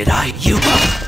Did I? You.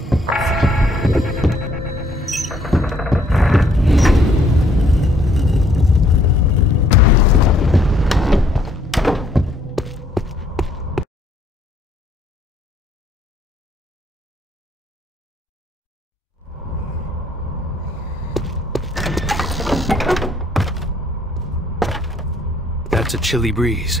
Chilly breeze.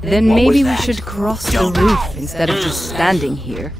Then What maybe we should cross the Don't roof instead of just standing here.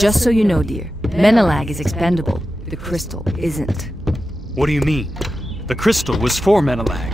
Just so you know, dear, Menelag is expendable. The crystal isn't. What do you mean? The crystal was for Menelag.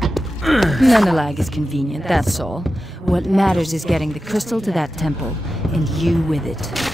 Menelag is convenient, that's all. What matters is getting the crystal to that temple, and you with it.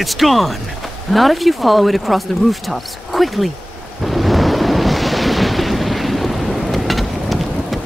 It's gone! Not if you follow it across the rooftops. Quickly!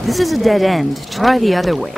This is a dead end. Try the other way.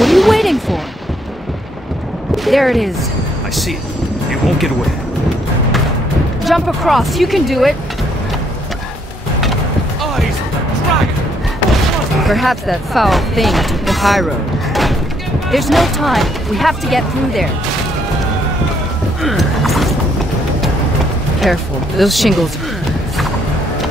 What are you waiting for? There it is. I see it. It won't get away. Jump across. You can do it. Eyes dragon! Perhaps that foul thing took the high road. There's no time. We have to get through there. Careful. Those shingles.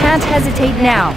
Can't hesitate now.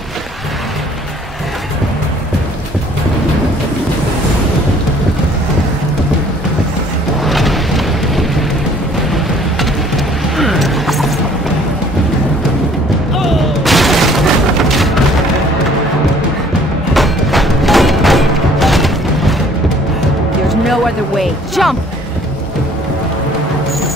Way. Jump!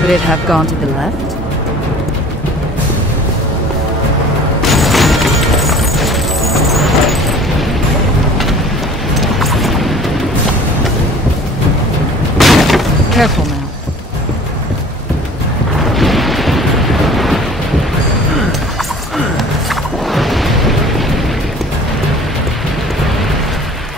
Could it have gone to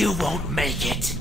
You won't make it.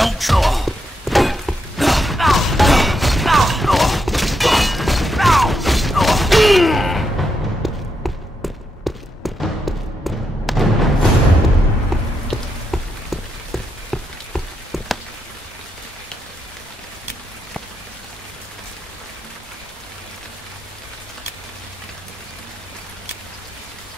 Don't try.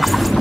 house.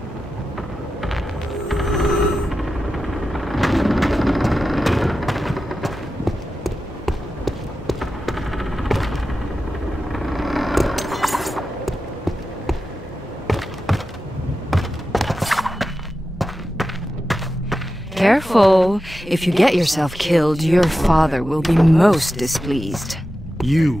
Careful. If you get yourself killed, your father will be most displeased. You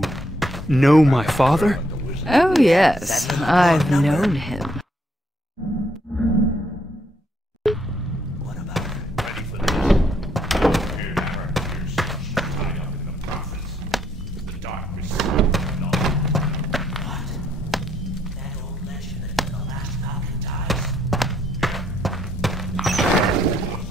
know my father? Oh, yes. I've known him.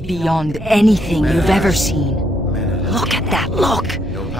beyond anything you've ever seen. Look at that, look!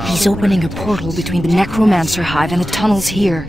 He's opening a portal between the Necromancer Hive and the tunnels here.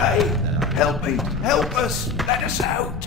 Hey, help me. Help us. Let us out.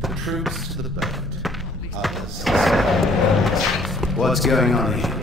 The troops to the boat. Others. What's going on here?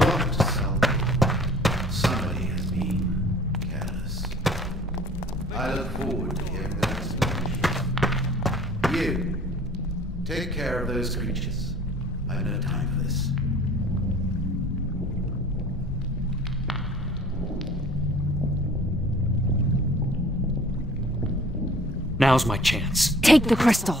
Now's my chance. Take the crystal.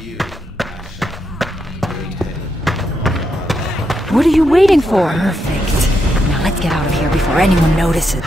You, Asher. Great head. What are you waiting for? Perfect. Now let's get out of here before anyone notices.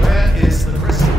Where is the crystal?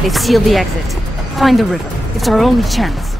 They've sealed the exit. Find the river. It's our only chance.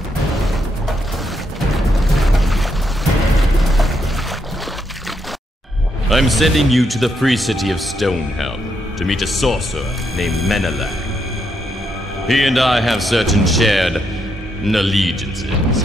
I'm sending you to the free city of Stonehelm to meet a sorcerer named Menelag. He and I have certain shared allegiances.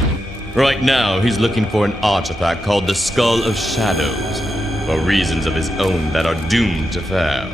Right now, he's looking for an artifact called the Skull of Shadows, for reasons of his own that are doomed to fail.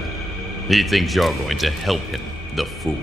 He thinks you're going to help him, the fool.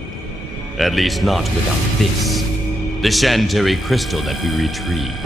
At least not without this, the Shantiri crystal that we retrieved.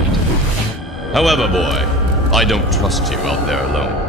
However, boy, I don't trust you out there alone.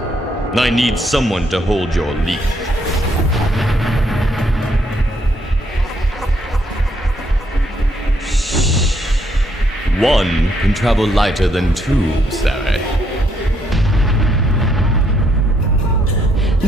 I need someone to hold your leash. One can travel lighter than two, Sareth.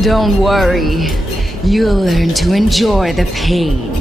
Don't worry. You'll learn to enjoy the pain.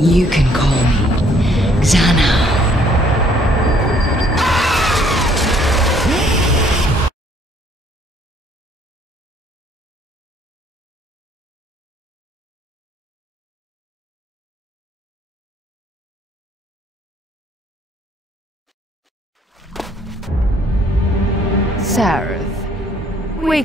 You can call me Xana.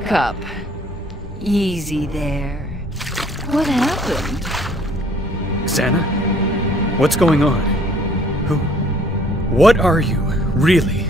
Wake up. Easy there. What happened? Xana? What's going on? Who? What are you, really?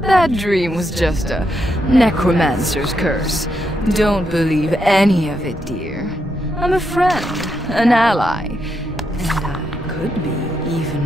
That dream was just a necromancer's curse. Don't believe any of it, dear. I'm a friend, an ally, and I could be even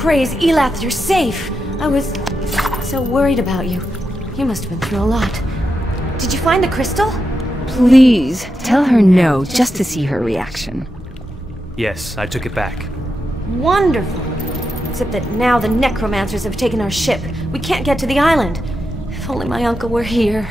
Praise Elrath, you're safe. I was so worried about you. You must have been through a lot. Did you find the crystal? Please, tell her no, just to see her reaction. Yes, I took it back. Wonderful. Except that now the necromancers have taken our ship. We can't get to the island. If only my uncle were here.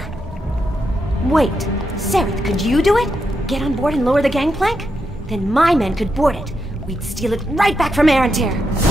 Wait, Sareth, could you do it? Get on board and lower the gangplank? Then my men could board it. We'd steal it right back from Arantir.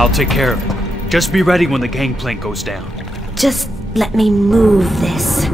I'll take care of it. Just be ready when the gangplank goes down. Just let me move this.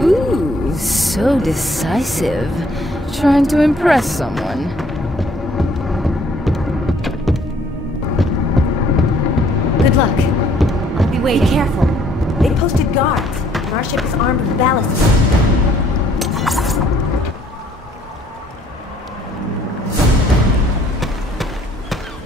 Ooh, so decisive. Trying to impress someone. Good luck. I'll be waiting. Be careful. They posted guards, and our ship is armed with ballists.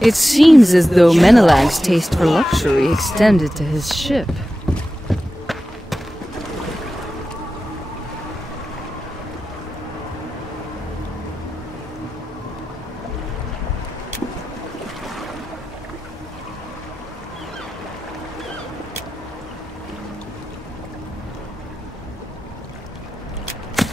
It seems as though Menelag's taste for luxury extended to his ship.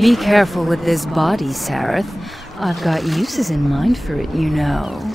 Be careful with this body, Sareth. I've got uses in mind for it, you know.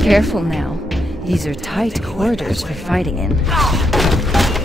Careful now. These are tight corridors for fighting in.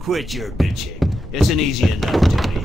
Quit your bitching. It's an easy enough duty.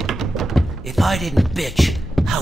If I didn't bitch, how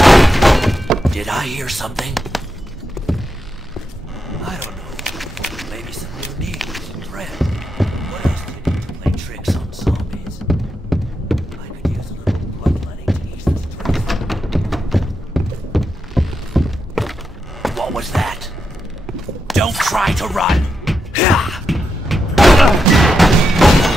Did I hear something?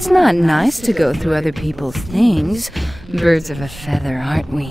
It's not nice to go through other people's things. Birds of a feather, aren't we?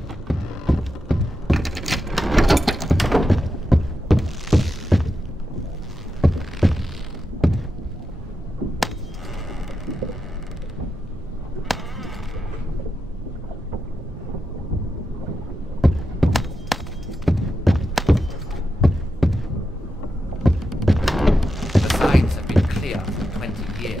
The signs have been clear for 20 years.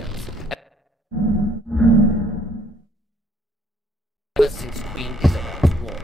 Ever since Queen Isabel's war,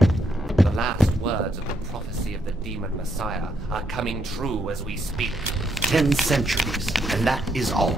the last words of the prophecy of the demon Messiah are coming true as we speak. Ten centuries, and that is all.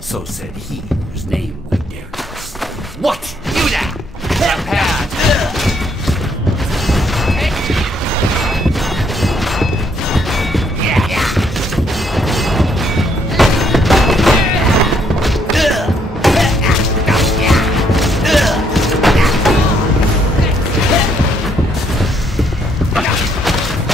So said he whose name we dare not. What? You there!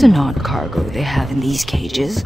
Oxynaut cargo they have in these cages.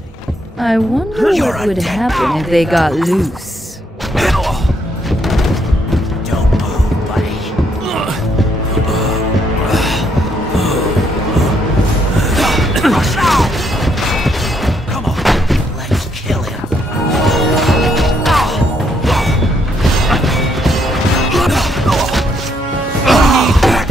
I wonder You're what would happen if they got loose.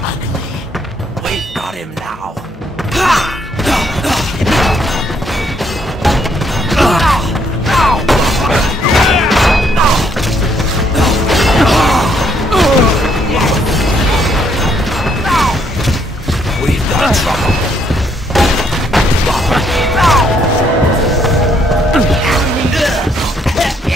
ugly. We've got him now.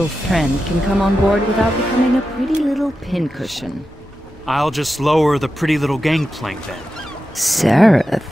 Little friend can come on board without becoming a pretty little pincushion. I'll just lower the pretty little gangplank then. Sareth.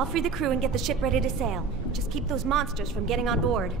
I'll free the crew and get the ship ready to sail. Just keep those monsters from getting on board.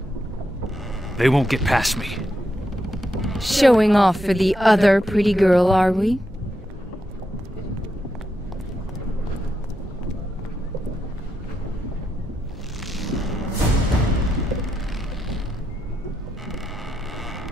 They won't get past me. Showing off for the other pretty girl, are we?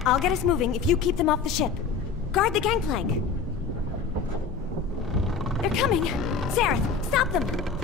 I'll get us moving if you keep them off the ship. Guard the gangplank. They're coming! Sareth, stop them!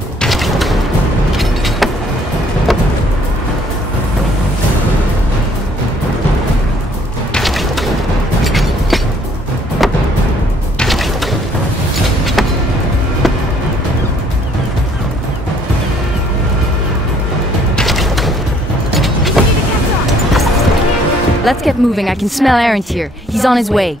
Let's get moving. I can smell Errant here. He's on his way.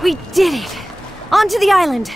We did it! Onto the island!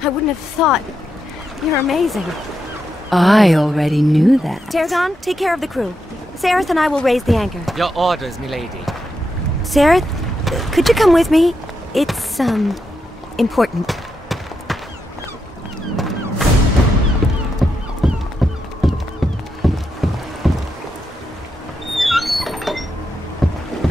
I wouldn't have thought. You're amazing. I already knew that. Tergon, take care of the crew. Sareth and I will raise the anchor. Your orders, milady. Sareth, uh, could you come with me? It's, um, important.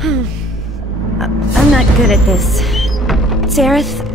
Hmm. Uh, I'm not good at this. Sareth,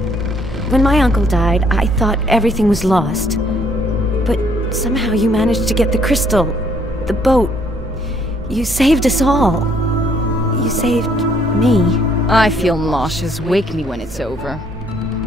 when my uncle died, I thought everything was lost. But somehow you managed to get the crystal, the boat. You saved us all. You saved me. I feel nauseous. Wake me when it's over.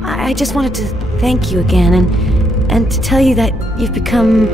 I I just wanted to thank you again and and to tell you that you've become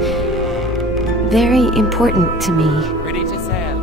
very important to me. Ready to sail.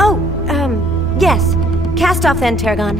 Oh, um, yes. Cast off then, Targon.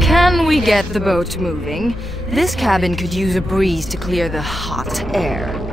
Can we get the boat moving? This cabin could use a breeze to clear the hot air.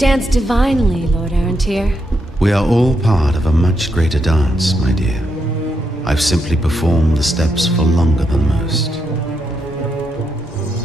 Dance divinely, Lord Arantir. We are all part of a much greater dance, my dear. I've simply performed the steps for longer than most.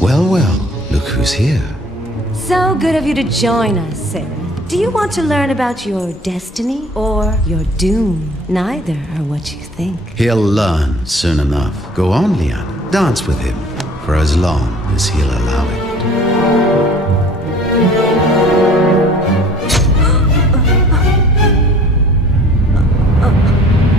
Well, well, look who's here. So good of you to join us, Sareth. Do you want to learn about your destiny or your doom? Neither are what you think. He'll learn soon enough. Go on, Leanna. Dance with him for as long as he'll allow it.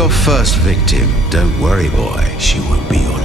Your first victim. Don't worry, boy. She won't be your.